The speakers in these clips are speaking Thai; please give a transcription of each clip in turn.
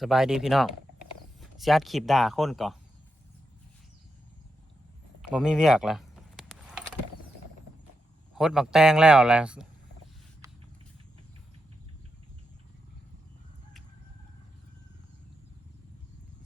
สบายดีพี่น้องสิอัดขีบด่าคนก่อนบ่มีเวียกแล้วโคตรบักแตงแล้วแหละ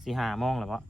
สี่ห้าโมงแล้วปะ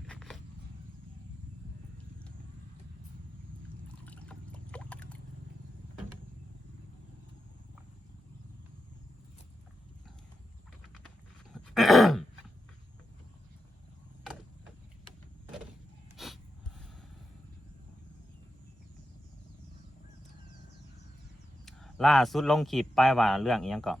ล่าสุดลงคลิปไปว่าเรื่องอีหยังก่อน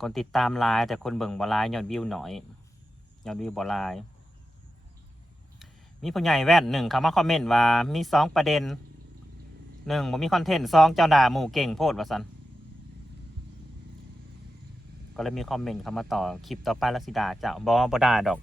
คนติดตามหลายแต่คนเบิ่งบ่หลายยอดวิวหน่อยยอดวิวบ่หลาย มีผู้ใหญ่แว่นหนึ่งเขามาคอมเมนต์ว่ามีสองประเด็นหนึ่งบ่มีคอนเทนต์สองเจ้าด่าหมู่เก่งโพดว่าสันก็เลยมีคอมเมนต์เข้ามาต่อคลิปต่อไปล้วสิดาเจ้าบอบด่าดอก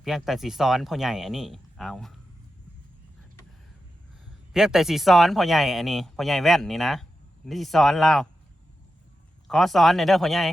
เพียงแต่สีซ้อนพ่อใหญ่อันนี้เอา เพียงแต่สีซ้อนพ่อใหญ่อันนี้พ่อใหญ่แว่นนี่นะนี่สีซ้อนเราขอซ้อนหน่ยเด้อพ่อใหญ่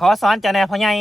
ขอซ้อนจะแน่พ่อใหญ่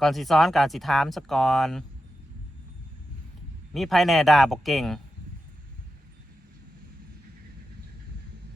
ก่อนสิซ้อนการสิถามสกอนมีไผแหน่ด่าบอกเก่ง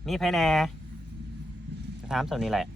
มีไผแหน่จะถามส่วนนี้แหละ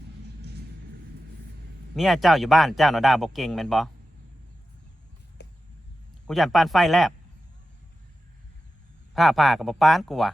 เมียเจ้าอยู่บ้านเจ้าหนอดาบอกเก่งแม่นบอกูยันปานไฟแลบผ้าผ้ากับปานกูว่ะ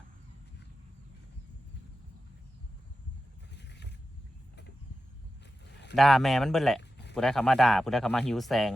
ด่าแม่มันเบิ่นแหละผู้ได้เขามาด่าผู้ได้เขามาหิวแสง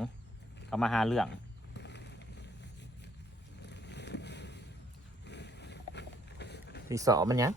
เขามาหาเรื่องสีสอมันยัง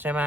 ใช่ไหม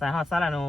สายฮอตซาลาหนู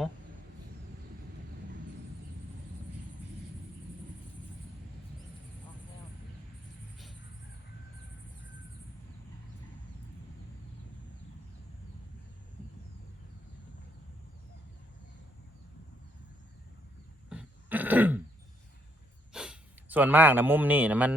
ส่วนมากนะมุมนี่นะมัน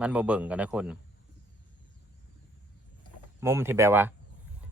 มันบ่เบิ่งกันนะคน มุมที่แบบว่า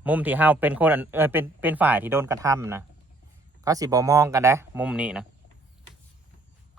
มุมที่เฮาเป็นคนเออเป็นเป็นฝ่ายที่โดนกระทำนะ เขาสิบ่มองกันได้มุมนี้นะ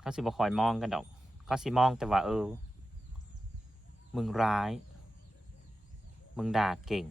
เขาสิบ่คอยมองกันดอกเขาสิมองแต่ว่าเออ มึงร้าย มึงด่าเก่ง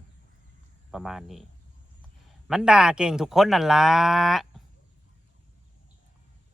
ประมาณนี้ มันด่าเก่งทุกคนนั่นละ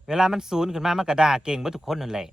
เวลามันซูนขึ้นมามันก็ด่าเก่งเบ่ทุกคนนั่นแหละ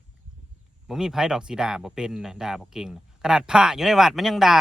บ่มีไผดอกสีด่าบ่เป็นนะด่าบ่เก่งนะขนาดพระอยู่ในวัดมันยังด่า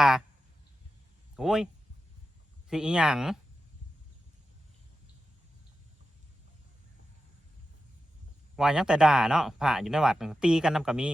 โอ้ยสิอีหยัง ว่ายังแต่ด่าเนาะผ่าอยู่ในวัดตีกันนำกับมี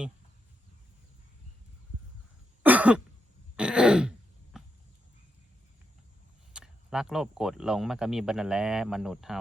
รักโลภโกรธลงมันก็มีบรรลัยมนุษย์เฮา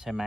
ใช่ไหม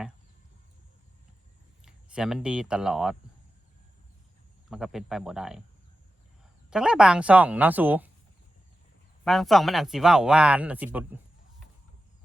เสียมันดีตลอด มันก็เป็นไปบ่ได้จังไรบางซ่องเนาะสูบางส่องมันอาจสิเว่าหวานอาจสิบ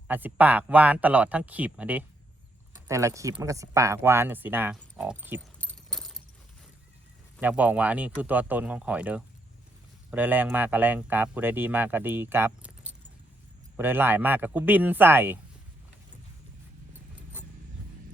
อาจสิปากหวานตลอดทั้งคลิปอะดิ แต่ละคลิปมันก็สิปากวานเนี่สินาออกคลิป อยากบอกว่าอันนี้คือตัวตนของข่อยเด้อได้แรงมากก็แรงกราฟผู้ได้ดีมากก็ดีกราฟผู้ได้หลายมากก็กูบินใส่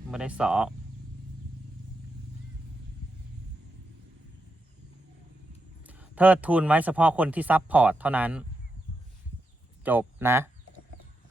ไม่ได้สอเทิดทุนไว้เฉพาะคนที่ซับพอร์ตเท่านั้น จบนะ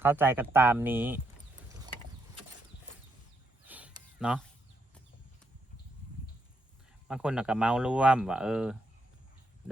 เข้าใจกันตามนี้ เนาะบางคนน่ะก็เมาร่วมว่า เออ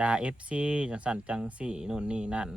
ด่าเอฟซีจังสันจังสี่นู่นนี่นั่น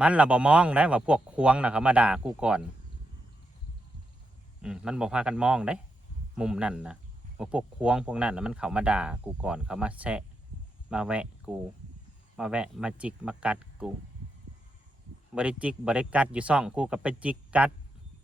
มันละบมองได้ว่าพวกควงน่ะเขามาด่ากูก่อน อืมมันบอกพากันมองได้ มุมนั่นนะว่าพวกควงพวกนั้นนะมันเขามาด่ากูก่อนเขามาแชะ มาแวะกู มาแวะ มาจิกมากัดกูบริจิกบริกัดอยู่ซ่องกูกับไปจิกกัด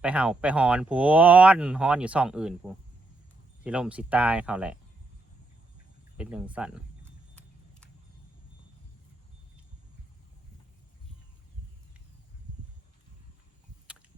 ไปเห่าไปหอนพวนหอนอยู่ซองอื่นพูสิลมสิตายเขาแหละ เป็นหนึ่งสั่น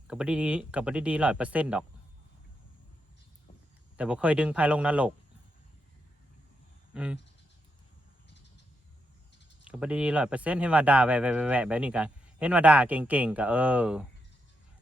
กับบดีดีกับบดีดีร้อยเปอร์เซ็นต์ดอก แต่บ่เคยดึงพายลงนรกอืมกับบดีดีร้อยเปอร์เซ็นต์เห็นว่าด่าแวะแวะแวะแบบนี้กัน เห็นว่าด่าเก่งๆก็เออ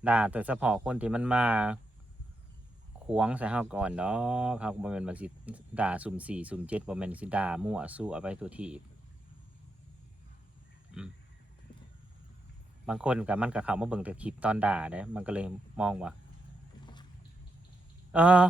ด่าแต่เฉพาะคนที่มันมาขวงใส่เฮาก่อนเนาะครับบ่แม่นว่าสิด่าสุ่มสี่สุ่มเจ็ดบ่แม่นสิด่ามั่วสู้เอาไปตัวทีบบางคนก็มันก็เขามาเบิ่งแต่คลิปตอนด่าเด้มันก็เลยมองว่าเออ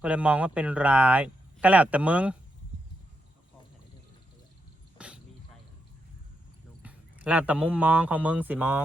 ก็เลยมองว่าเป็นร้าย ก็แล้วแต่มึง แล้วแต่มุมมองของมึงสิมอง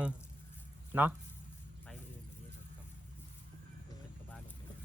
เนาะ ไปอื่นแบบนี้ครับเป็นกระบะลงไปเลย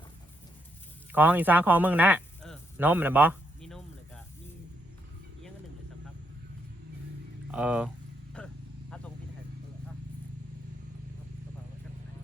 ของอีสานของมึงนะเออนมนะบอมีนมเลยก็มีเอียงอันหนึ่งเลยสักครับเออถ้าตรงที่ไหนเอออะครับกระเป๋าไว้ข้างหลัง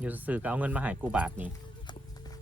อยู่สื่อๆก็เอาเงินมาใหายกูบาทนี่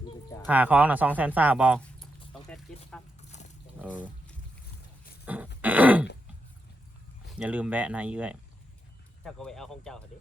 ดูกระจาหาของนะสองแสนสาบอต้องแค่จิตครับเออ อย่าลืมแวะนะอีเอ้ยเจ้าก็ไปเอาของเจ้าเขาดิ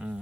อืม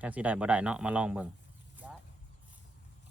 จังสิได้บ่ได้เนาะมาลองเบิ่งได้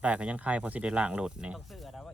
แต่ก็ยังใครพอสิได้ล่างโหลดนี่ต้องซื้ออะไรวะ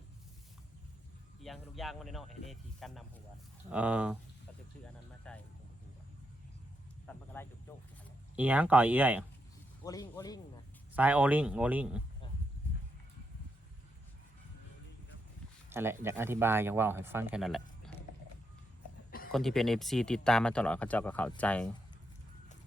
เอียงลูกยางมันเนาะไอ้เนี่ที่กันนำหัวเออก็จะซื้ออันนั้นมาใส่หัวตัดมันก็ไล่จุกจุกอีหยังก่อยเอ้ยโอลิงโอลิงนะซ้ายโอลิงโอลิงนั่นแหละอยากอธิบายอยากเว่าให้ฟังแค่นั้นแหละคนที่เป็นเอฟซีติดตามมาตลอดเขาเจ้าก็เข้าใจ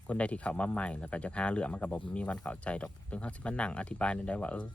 คนใดที่เข้ามาใหม่แล้วก็จะหาเรื่อมันก็บอกมีวันเข้าใจดอกถึงเขาสิมานั่งอธิบายในได้ว่า เออ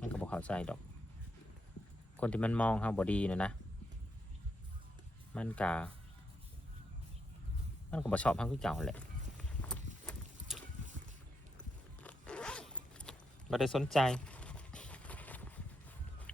มันก็บอกเข้าใจดอก คนที่มันมองเขาบอดีนะนะ มันกามันก็บอชอบเขาคือเก่าแหละไม่ได้สนใจ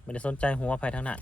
ไม่ได้สนใจหัวภัยทั้งนั้น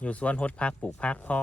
อยู่สวนฮดพักปลูกพักพอ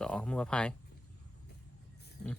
สองมือภัยอืม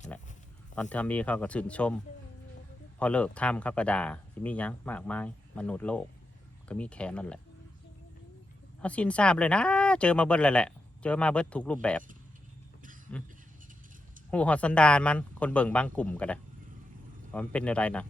นั่นแหละต อนทำมีเขาก็ชื่นชม พอเลิกทำเขาก็ด่าสิมียังมากมายมนุษย์โลก ก็มีแค่นั่นแหละเขาสิ้นทราบเลยนะ เจอมาเบิดเลยแหละ เจอมาเบิดทุกรูปแบบหูหอดสันดานมัน คนเบิ่งบางกลุ่มก็ได้มันเป็นอะไรนะ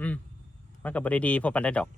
อืมมันก็บริดีพอปันได้ดอก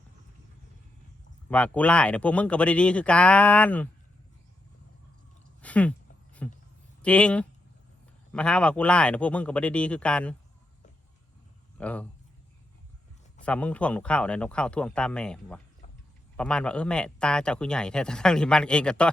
ว่ากูไล่เนี่ยพวกมึงก็บบริดีคือกันจริง มาหาว่ากูไล่เนี่ยพวกมึงก็บริดีคือกัน เออสามมึงท่วงนกข้าวเนี่ยนกข้าวท่วงตาแม่วะประมาณว่าเออแม่ตาเจ้าคือใหญ่แท้ทางที่มันเองกับตัว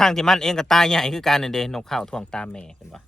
ทางที่มันเองกับตาใหญ่คือกันเนี่ยเด้นกข้าวท่วงตาแม่เป็นวะ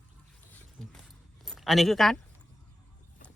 อันนี้คือกัน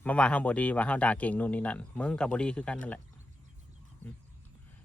มาว่าเฮาบดีว่าเฮาด่าเก่งนู่นนี่นั่นมึงกับบดีคือกันนั่นแหละ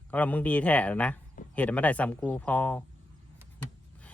ก็ว่ามึงดีแท้นะเหตุมันได้ซ้ำกูพอ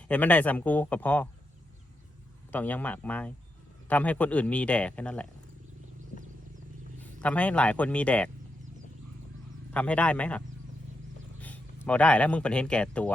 เห็นมันได้ซ้ำกูกับพ่อ ต้องยังมากมายทำให้คนอื่นมีแดกแค่นั้นแหละทำให้หลายคนมีแดกทำให้ได้ไหมล่ะบอได้แล้วมึงเป็นเห็นแก่ตัว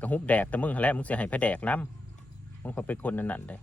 กระฮุบแดกแต่มึงแล้วมึงเสียหายแพ้แดกน้ำมึงพอเป็นคนนั่นนั่นเลย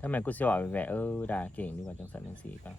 ทำไมกูเสียว่าแหวะเออด่าเก่งดีกว่าจังสันจังสีก็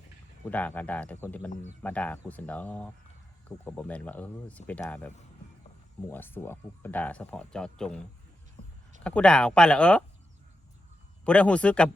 กูด่าก็ด่า แต่คนที่มันมาด่ากูสันดอกกูก็บอกแมนว่าเออสิไปด่าแบบหมัวสัวกูก็ด่าเฉพาะจอจง ถ้ากูด่าออกไปแล้วเออกูได้หูซึกกับ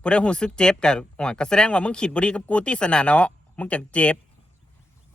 ผู้ได้หูซึกเจ็บกับอ่อก็แสดงว่ามึงขีดบุรีกับกูที่สนาเนาะมึงจังเจ็บ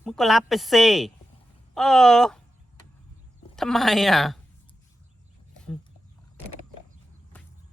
มึงก็รับไปเซเออทำไมอะ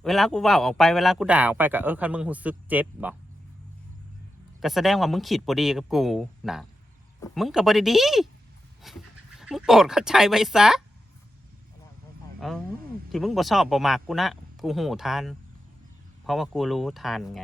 เวลากูเว่าออกไปเวลากูด่าออกไปก็เออคันมึงหูซึกเจ็บบอกก็แสดงว่ามึงขีดบุรีกับกูนะมึงกับบริดีมึงโปรดเข้าใจไว้ซะ เออที่มึงบ่ชอบบ่มากกูนะ กูหูทัน เพราะว่ากูรู้ทันไง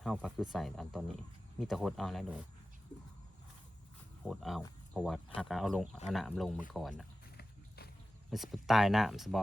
เฮาปักคือใส่อันตอนนี้ มีแต่โหดเอาแล้วหนูโหดเอาเพราะว่าหากเอาลงเอาหนามลงมือก่อนนะมันสปตายหน้ามสบอ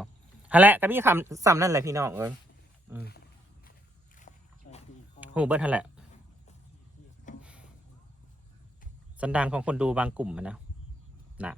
ฮะแหละก็มีคำซ้ำนั่นแหละพี่น้องเอ้ยอืมหูเบิ้ลฮะแหละ สันดานของคนดูบางกลุ่มอะนะน่ะ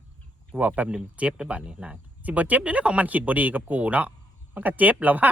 กูบอกแป๊บหนึ่งเจ็บได้บัดนี้นางสิบ่เจ็บด้แล้วของมันขีดบดีกับกูเนาะมันก็เจ็บแล้ววะ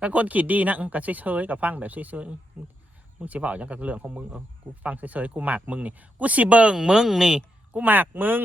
บางคนขีดดีนะก็เฉยๆกับฟังแบบเฉยๆมึงสิบอกยังกับเรื่องของมึงเออกูฟังเฉยๆกูหมากมึงนี่กูสิเบิ่งมึงนี่กูหมากมึง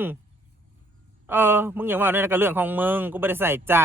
เออ มึงอย่าว่าด้วยนะกับเรื่องของมึง กูไม่ได้ใส่ใจ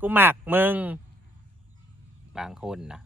กูหมากมึง บางคนนะ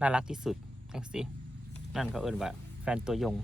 น่ารักที่สุดจังสิ นั่นเขาเอิ้นว่า แฟนตัวยง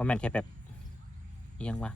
ว่าม่นแค่แบบยังวะ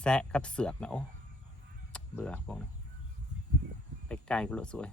แซะกับเสือกนะโอ้เบื่อพวกนี้ไปไกลกูเหลสวย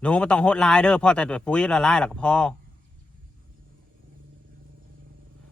หนูไม่ต้องโหดลายเด้อพ่อแต่แบบปุ้ยละลายแล้วก็พ่อ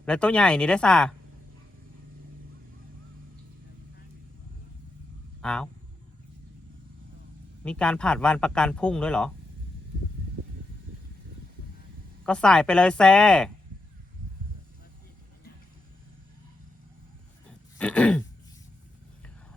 แล้วตัวใหญ่นี่ได้ซ่าอ้าว มีการผ่านวันประกันพรุ่งด้วยเหรอ ก็ใส่ไปเลยแซ่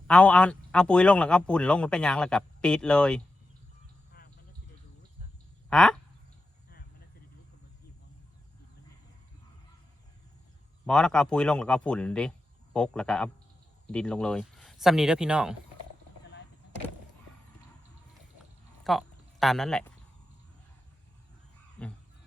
เอาเอาเอาปุ๋ยลงแล้วก็เอาปุ่นลงแล้วเป็นยังแล้วกับปิดเลยฮะบอสแล้วก็เอาปุ๋ยลงแล้วก็เอาฝุ่นดิปกแล้วก็เอาดินลงเลยสำนีเด้อพี่น้อง ก็ตามนั้นแหละ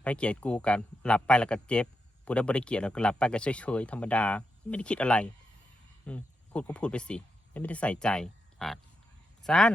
ไปเกลียดกูกันหลับไปแล้วก็เจ็บพูดได้บริเกียดแล้วก็หลับไปก็เฉยๆธรรมดา ไม่ได้คิดอะไร อืมพูดก็พูดไปสิไม่ได้ใส่ใจอ่านสั้น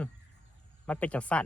มันเป็นจังสั้น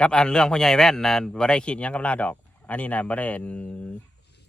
กับอันเรื่องพ่อใหญ่แว่นนะบ่ได้คิดยังกับลาดอก อันนี้นะบ่ได้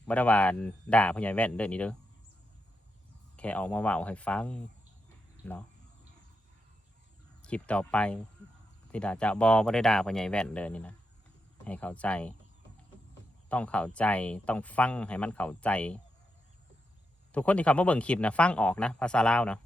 บ่ได้วานด่าพ่อใหญ่แว่นเด้อนี่เด้อแค่ออกมาเว้าให้ฟังเนาะคลิปต่อไป ที่ด่าจะบอบ่ได้ด่าพ่อใหญ่แว่นเดินนี่นะให้เข้าใจ ต้องเข้าใจต้องฟังให้มันเข้าใจ ทุกคนที่เขามาเบิ่งคลิปนะฟังออกนะภาษาลาวนะ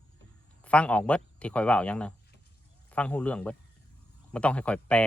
ฟังออกเบิดที่คอยเว้าอยังนะฟังหูเรื่องเบิดมันต้องให้คอยแปล